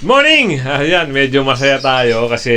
Morning! Ayan, medyo masaya tayo kasi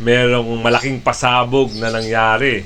merong malaking pasabog na nangyari.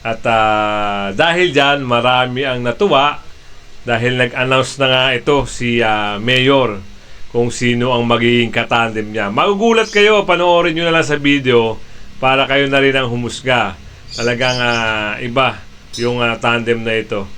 At ah, dahil dyan, marami ang natuwa dahil nag-announce na nga ito si ah, Mayor kung sino ang magiging katandem niya. Magugulat kayo, panoorin nyo na lang sa video para kayo na rin ang humusga. Talagang ah, iba yung ah, tandem na ito.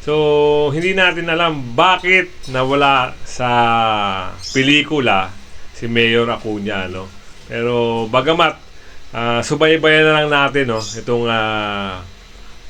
So, hindi natin alam bakit nawala sa pelikula si Mayor Acuna, no? Pero bagamat ah, subaybayan na lang natin, no, itong ah,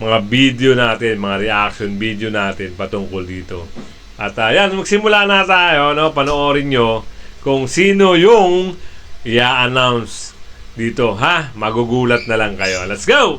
mga video natin, mga reaction video natin patungkol dito. At ayan, magsimula na tayo, no? Panoorin nyo kung sino yung i-announce dito, ha? Magugulat na lang kayo. Let's go!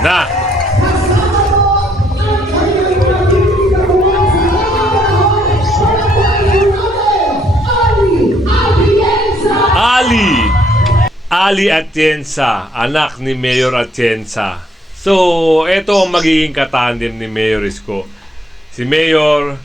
Na! Ali. Ali. Atienza, anak ni Mayor Atienza. So, ito ang magiging katandem ni Mayor Isko. Si Mayor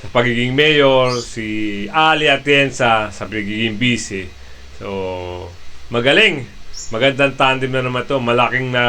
sa pagiging mayor, si Ali Atienza sa pagiging vice. So, magaling. Magandang tandem na naman to. Malaking na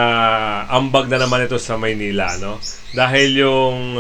ambag na naman ito sa Maynila, no? Dahil yung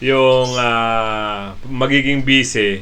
yung ah, magiging vice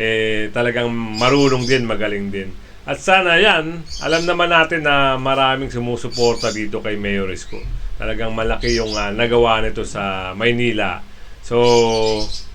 eh talagang marunong din, magaling din. At sana yan, alam naman natin na maraming sumusuporta dito kay Mayor Isko. Talagang malaki yung ah, nagawa nito sa Maynila. So,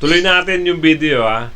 tuloy natin yung video ah.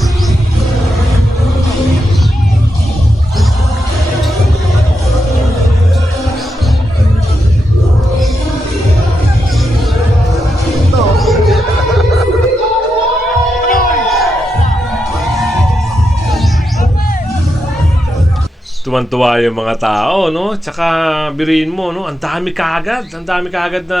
Tuwan-tuwa yung mga tao, no? Tsaka biriin mo, no? Ang dami kagad, ang dami kagad na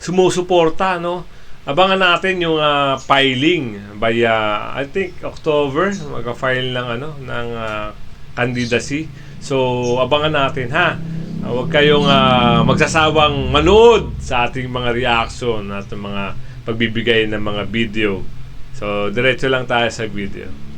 sumusuporta, no? Abangan natin yung ah, filing by ah, I think October magka-file ng ano ng ah, candidacy. So abangan natin ha. Ah, Huwag kayong ah, magsasawang manood sa ating mga reaction at mga pagbibigay ng mga video. So diretso lang tayo sa video.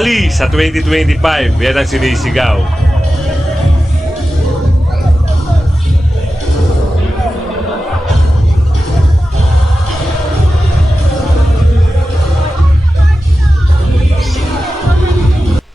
Ali sa 2025. Yan ang sinisigaw.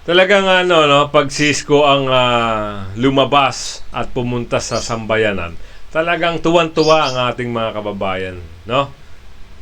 Talagang ano, no, pag Cisco ang ah, lumabas at pumunta sa sambayanan, talagang tuwan-tuwa ang ating mga kababayan, no?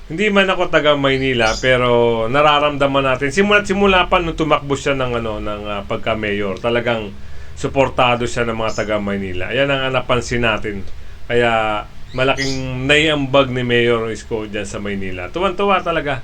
Hindi man ako taga Maynila pero nararamdaman natin simula simula pa nung tumakbo siya ng ano ng ah, pagka-mayor. Talagang suportado siya ng mga taga Maynila. Ayan ang napansin natin. Kaya malaking naiambag ni Mayor Isko diyan sa Maynila. Tuwan-tuwa talaga.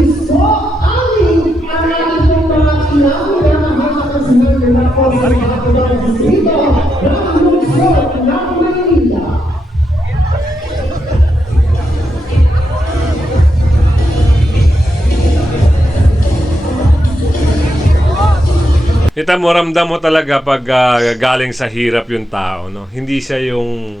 Kita mo, ramdam mo talaga pag ah, galing sa hirap yung tao, no? Hindi siya yung,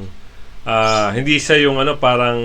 ah, hindi siya yung ano, parang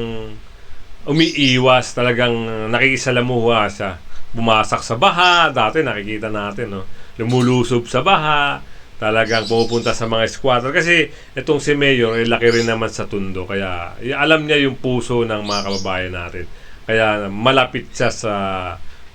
umiiwas, talagang nakikisalamuha siya. Bumasak sa baha, dati nakikita natin, no? Lumulusob sa baha, talagang pumupunta sa mga squatter. Kasi itong si Mayor, eh, laki rin naman sa tundo. Kaya eh, alam niya yung puso ng mga kababayan natin. Kaya malapit siya sa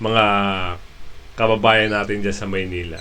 mga kababayan natin dyan sa Maynila.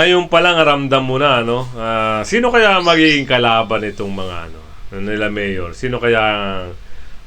Ngayon pa lang ramdam mo na ano, ah, sino kaya magiging kalaban itong mga ano, nila mayor? Sino kaya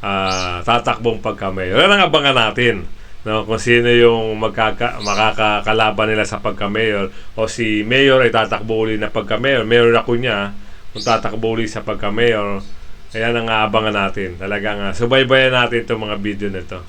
ah, tatakbong pagka-mayor? Yan ang abangan natin. No, kung sino yung magkaka, makakakalaban nila sa pagka-mayor o si mayor ay tatakbo uli na pagka-mayor. Mayor Acuña kung tatakbo uli sa pagka-mayor. Ayan ang aabangan natin. Talagang uh, subaybayan natin itong mga video na.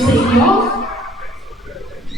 Sa inyo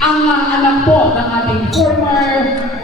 ang uh, alam po ng ating former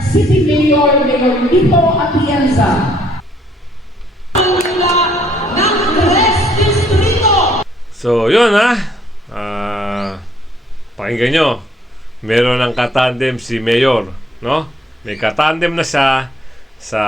City Mayor, Mayor Lito Atienza. So, yun ha. Ah, pakinggan nyo. Meron ng katandem si Mayor, no? May katandem na siya sa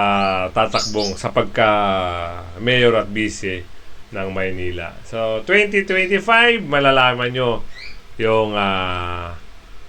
tatakbong sa pagka Mayor at Vice ng Maynila. So, 2025, malalaman nyo yung ah,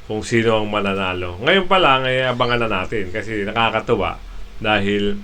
kung sino ang mananalo. Ngayon pa lang, eh, abangan na natin kasi nakakatuwa dahil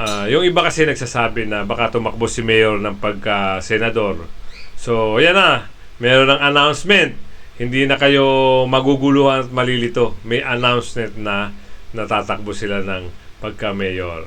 Ah, yung iba kasi nagsasabi na baka tumakbo si Mayor ng pagka-senador. So, ayan na. Meron ng announcement. Hindi na kayo maguguluhan at malilito. May announcement na natatakbo sila ng pagka-mayor.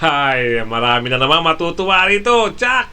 Ay, marami na naman matutuwa rito. Tsak!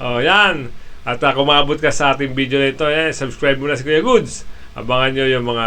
Oh, yan. At uh, kung maabot ka sa ating video na ito, eh, subscribe muna sa Kuya Goods. Abangan nyo yung mga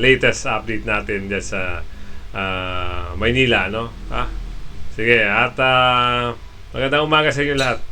latest update natin dyan sa ah, Maynila, no? Ha? Sige, at ah, magandang umaga sa inyo lahat.